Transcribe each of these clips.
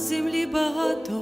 тобі багато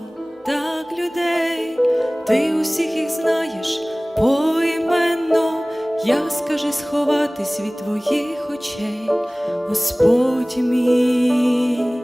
так людей, ти усіх їх знаєш поіменно. Як скажи сховатись від твоїх очей, Господь мій,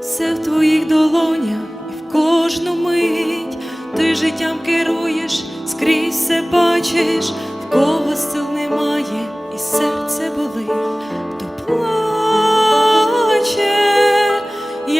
все в твоїх долонях і в кожну мить. Ти життям керуєш, скрізь все бачиш, в кого сил немає, і серце болить,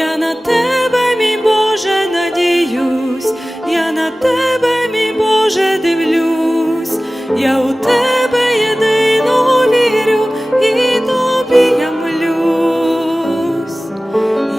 я на тебе, мій Боже, надіюсь, я на тебе, мій Боже, дивлюсь, я у тебе єдиного вірю, і тобі я молюсь.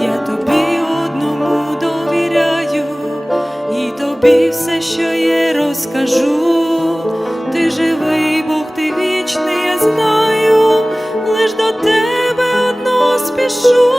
Я тобі одному довіряю, і тобі все, що є, розкажу. Ти живий, Бог, ти вічний, я знаю, лиш до тебе одно спішу,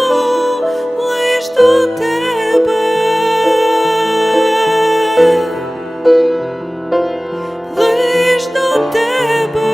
до тебе. Лиш до тебе.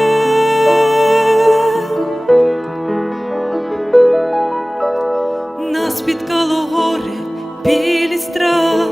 Нас спіткало горе, біль страх,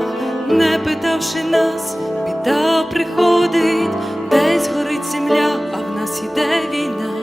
не питавши нас, біда приходить, десь горить земля, а в нас іде війна,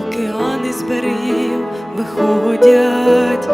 океани з берегів виходять,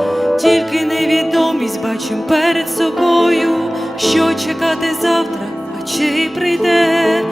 бачим перед собою, що чекати завтра, а чи прийде,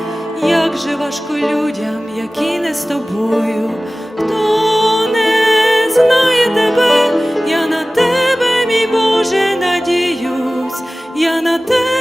як же важко людям, які не з тобою, хто не знає тебе, я на тебе, мій Боже, надіюсь, я на тебе,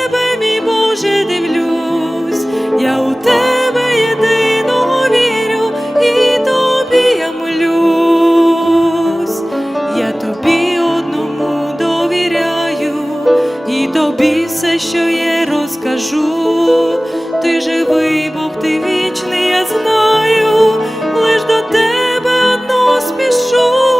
що є, розкажу. Ти живий, Бог, ти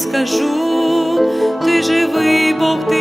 є, розкажу. Ти живий, Бог, ти.